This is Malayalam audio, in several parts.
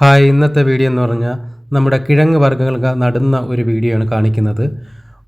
ഹായ് ഇന്നത്തെ വീഡിയോ എന്ന് പറഞ്ഞാൽ നമ്മുടെ കിഴങ്ങ് വർഗങ്ങൾ നടുന്ന ഒരു വീഡിയോ ആണ് കാണിക്കുന്നത്.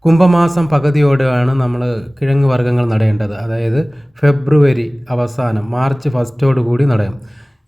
കുംഭമാസം പകുതിയോടെയാണ് നമ്മൾ കിഴങ്ങ് വർഗങ്ങൾ നടേണ്ടത്. അതായത് ഫെബ്രുവരി അവസാനം മാർച്ച് ഫസ്റ്റോട് കൂടി നടയും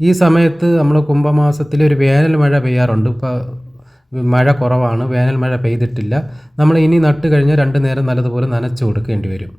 ഈ സമയത്ത് നമ്മൾ കുംഭമാസത്തിൽ ഒരു വേനൽ മഴ പെയ്യാറുണ്ട്. ഇപ്പോൾ മഴ കുറവാണ് വേനൽ മഴ പെയ്തിട്ടില്ല. നമ്മൾ ഇനി നട്ട് കഴിഞ്ഞാൽ രണ്ട് നേരം നല്ലതുപോലെ നനച്ചു കൊടുക്കേണ്ടി വരും.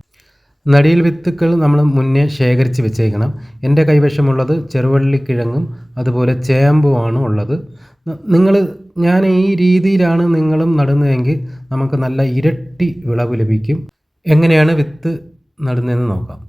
നടിയിൽ വിത്തുക്കൾ നമ്മൾ മുന്നേ ശേഖരിച്ച് വെച്ചേക്കണം. എന്റെ കൈവശമുള്ളത് ചെറുവള്ളിക്കിഴങ്ങും അതുപോലെ ചേമ്പുമാണ് ഉള്ളത്. നിങ്ങൾ ഞാൻ ഈ രീതിയിലാണ് നിങ്ങളും നടുന്നതെങ്കിൽ നമുക്ക് നല്ല ഇരട്ടി വിളവ് ലഭിക്കും. എങ്ങനെയാണ് വിത്ത് നടുന്നതെന്ന് നോക്കാം.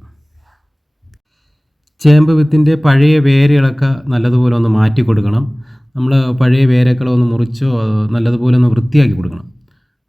ചേമ്പ് വിത്തിന്റെ പഴയ വേരുകളൊക്കെ നല്ലതുപോലെ ഒന്ന് മാറ്റി കൊടുക്കണം. നമ്മൾ പഴയ വേരൊക്കെ ഒന്ന് മുറിച്ചോ നല്ലതുപോലെ ഒന്ന് വൃത്തിയാക്കി കൊടുക്കണം.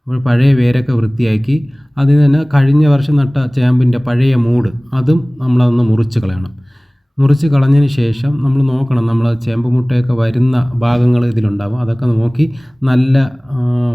അപ്പോൾ പഴയ വേരൊക്കെ വൃത്തിയാക്കി അതിൽ തന്നെ കഴിഞ്ഞ വർഷം നട്ട ചേമ്പിന്റെ പഴയ മൂട് അതും നമ്മളതൊന്ന് മുറിച്ച് കളയണം. മുറിച്ച് കളഞ്ഞതിന് ശേഷം നമ്മൾ നോക്കണം നമ്മൾ ചേമ്പ് മുട്ടയൊക്കെ വരുന്ന ഭാഗങ്ങൾ ഇതിലുണ്ടാവും. അതൊക്കെ നോക്കി നല്ല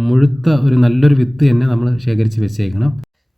മുഴുത്ത ഒരു നല്ലൊരു വിത്ത് തന്നെ നമ്മൾ ശേഖരിച്ച് വെച്ചേക്കണം.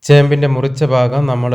ചേമ്പിന്റെ മുറിച്ച ഭാഗം നമ്മൾ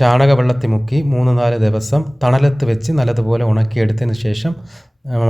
ചാണക വെള്ളത്തിൽ മുക്കി മൂന്ന് നാല് ദിവസം തണലത്ത് വെച്ച് നല്ലതുപോലെ ഉണക്കിയെടുത്തതിന് ശേഷം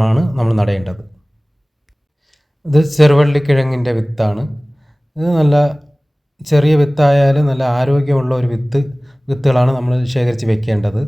ആണ് നമ്മൾ നടേണ്ടത്. ഇത് ചെറുവള്ളിക്കിഴങ്ങിന്റെ വിത്താണ്. ഇത് നല്ല ചെറിയ വിത്തായാലും നല്ല ആരോഗ്യമുള്ള ഒരു വിത്ത് വിത്തുകളാണ് നമ്മൾ ശേഖരിച്ച് വെക്കേണ്ടത്.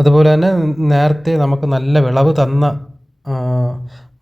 അതുപോലെ തന്നെ നേരത്തെ നമുക്ക് നല്ല വിളവ് തന്ന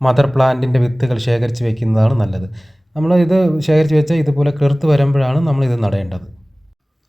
മദർ പ്ലാന്റിന്റെ വിത്തുകൾ ശേഖരിച്ച് വെക്കുന്നതാണ് നല്ലത്. നമ്മൾ ഇത് ശേഖരിച്ച് വെച്ചാൽ ഇതുപോലെ കീർത്ത് വരുമ്പോഴാണ് നമ്മൾ ഇത് നടേണ്ടത്.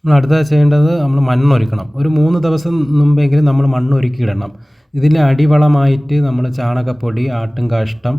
നമ്മൾ അടുത്ത ചെയ്യേണ്ടത് നമ്മൾ മണ്ണൊരുക്കണം. ഒരു മൂന്ന് ദിവസം മുമ്പെങ്കിലും നമ്മൾ മണ്ണൊരുക്കിയിടണം ഇതിന് അടിവളമായിട്ട് നമ്മൾ ചാണകപ്പൊടി ആട്ടും കാഷ്ടം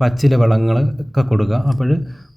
പച്ചില വളങ്ങൾ ഒക്കെ കൊടുക്കുക. അപ്പോൾ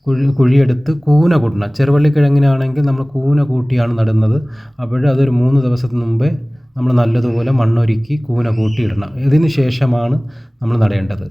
കുഴി കുഴിയെടുത്ത് കൂന കൂട്ടണം. ചെറുവള്ളിക്കിഴങ്ങിനാണെങ്കിൽ നമ്മൾ കൂന കൂട്ടിയാണ് നടുന്നത്. അപ്പോൾ അതൊരു മൂന്ന് ദിവസത്തിന് മുമ്പേ നമ്മൾ നല്ലതുപോലെ മണ്ണൊരുക്കി കൂന കൂട്ടിയിടണം. ഇതിന് ശേഷമാണ് നമ്മൾ നടേണ്ടത്.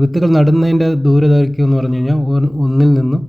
വിത്തുകൾ നടുന്നതിന്റെ ദൂരദൈർഘ്യം എന്ന് പറഞ്ഞു കഴിഞ്ഞാൽ ഒന്നിൽ നിന്നും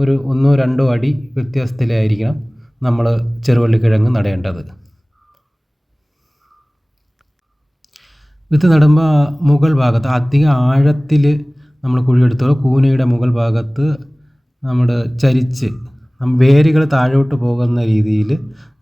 ഒരു ഒന്നോ രണ്ടോ അടി വ്യത്യാസത്തിലായിരിക്കണം നമ്മൾ ചെറുവള്ളിക്കിഴങ്ങ് നടേണ്ടത്. വിത്ത് നടുമ്പോൾ മുകൾ ഭാഗത്ത് അധികം ആഴത്തിൽ നമ്മൾ കുഴിയെടുത്തോളൂ. കൂനയുടെ മുകൾ ഭാഗത്ത് നമ്മൾ ചരിച്ച് വേരുകൾ താഴോട്ട് പോകുന്ന രീതിയിൽ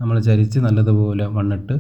നമ്മൾ ചരിച്ച് നല്ലതുപോലെ മണ്ണിട്ട്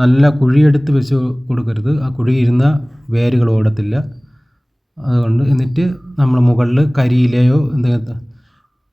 നല്ല കുഴിയെടുത്ത് വെച്ച് കൊടുക്കരുത്. ആ കുഴി ഇരുന്ന വേരുകൾ ഓടത്തില്ല. അതുകൊണ്ട് എന്നിട്ട് നമ്മൾ മുകളിൽ കരിയിലെയോ എന്തെങ്കിലും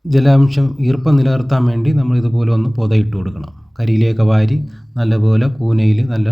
ജലാംശം ഈർപ്പം നിലനിർത്താൻ വേണ്ടി നമ്മൾ ഇതുപോലെ ഒന്ന് പുതയിട്ട് കൊടുക്കണം. കരിയിലേക്ക് വാരി നല്ലപോലെ കൂനയിൽ നല്ല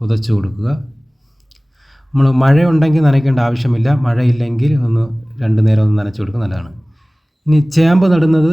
പുതച്ച് കൊടുക്കുക. നമ്മൾ മഴയുണ്ടെങ്കിൽ നനയ്ക്കേണ്ട ആവശ്യമില്ല. മഴയില്ലെങ്കിൽ ഒന്ന് രണ്ട് നേരം ഒന്ന് നനച്ചു കൊടുക്കുക നല്ലതാണ്. ഇനി ചേമ്പ് നടുന്നത്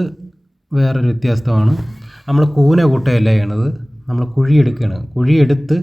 വേറൊരു വ്യത്യാസമാണ്. നമ്മൾ കൂന കൂട്ടുകയല്ല ചെയ്യണത്. നമ്മൾ കുഴിയെടുക്കുകയാണ് കുഴിയെടുത്ത്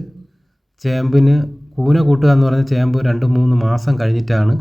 ചേമ്പിന് കൂന കൂട്ടുക എന്ന് പറഞ്ഞാൽ ചേമ്പ് രണ്ട് മൂന്ന് മാസം കഴിഞ്ഞിട്ടാണ്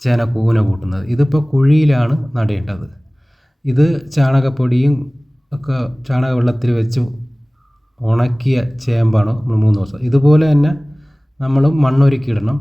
ചേന കൂന കൂട്ടുന്നത്. ഇതിപ്പോൾ കുഴിയിലാണ് നടേണ്ടത്. ഇത് ചാണകപ്പൊടിയും ഒക്കെ ചാണക വെള്ളത്തിൽ വെച്ച് ഉണക്കിയ ചേമ്പാണ് നമ്മൾ മൂന്ന് ദിവസം. ഇതുപോലെ തന്നെ നമ്മൾ മണ്ണൊരുക്കിയിടണം.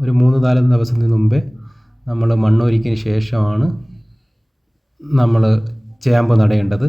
ഒരു മൂന്ന് നാല് ദിവസത്തിന് മുമ്പേ നമ്മൾ മണ്ണൊരുക്കിയതിന് ശേഷമാണ് നമ്മൾ ചേമ്പ് നടേണ്ടത്.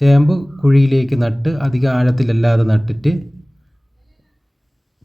ചേമ്പ് കുഴിയിലേക്ക് നട്ട് അധികം ആഴത്തിലല്ലാതെ നട്ടിട്ട്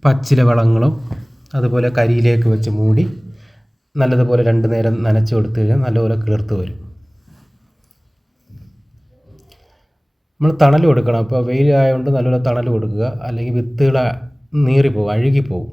പച്ചില വളങ്ങളും അതുപോലെ കരിയിലേക്ക് വെച്ച് മൂടി നല്ലതുപോലെ രണ്ട് നേരം നനച്ചു കൊടുത്തു കഴിഞ്ഞാൽ നല്ലപോലെ കിളിർത്ത് വരും. നമ്മൾ തണൽ കൊടുക്കണം. അപ്പോൾ വെയിലായതുകൊണ്ട് നല്ലപോലെ തണൽ കൊടുക്കുക. അല്ലെങ്കിൽ വിത്തുകൾ നീറിപ്പോവും അഴുകിപ്പോവും.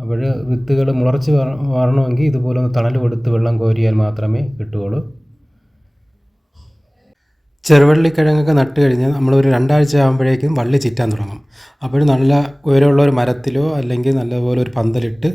അപ്പോൾ വിത്തുകൾ മുളച്ച് വരണമെങ്കിൽ ഇതുപോലെ ഒന്ന് തണൽ കൊടുത്ത് വെള്ളം കോരിയാൽ മാത്രമേ കിട്ടുകയുള്ളൂ. ചെറുവള്ളിക്കിഴങ്ങൊക്കെ നട്ട് കഴിഞ്ഞാൽ നമ്മളൊരു രണ്ടാഴ്ച ആകുമ്പോഴേക്കും വള്ളി ചിറ്റാൻ തുടങ്ങും. അപ്പോൾ നല്ല ഉയരമുള്ള ഒരു മരത്തിലോ അല്ലെങ്കിൽ നല്ലപോലെ ഒരു പന്തലിട്ട്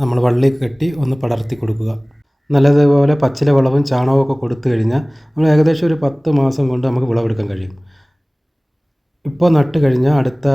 നമ്മൾ വള്ളി കെട്ടി ഒന്ന് പടർത്തി കൊടുക്കുക. നല്ലതുപോലെ പച്ചില വളവും ചാണകമൊക്കെ കൊടുത്തു കഴിഞ്ഞാൽ നമ്മൾ ഏകദേശം ഒരു പത്ത് മാസം കൊണ്ട് നമുക്ക് വിളവെടുക്കാൻ കഴിയും. ഇപ്പോൾ നട്ട് കഴിഞ്ഞാൽ അടുത്ത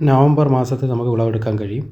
നവംബർ മാസത്തിൽ നമുക്ക് വിളവെടുക്കാൻ കഴിയും.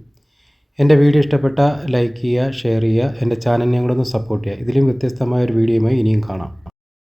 എന്റെ വീഡിയോ ഇഷ്ടപ്പെട്ടാൽ ലൈക്ക് ചെയ്യുക ഷെയർ ചെയ്യുക എന്റെ ചാനലിനെ കൂടെ ഒന്ന് സപ്പോർട്ട് ചെയ്യുക. ഇതിലും വ്യത്യസ്തമായ ഒരു വീഡിയോയുമായി ഇനിയും കാണാം.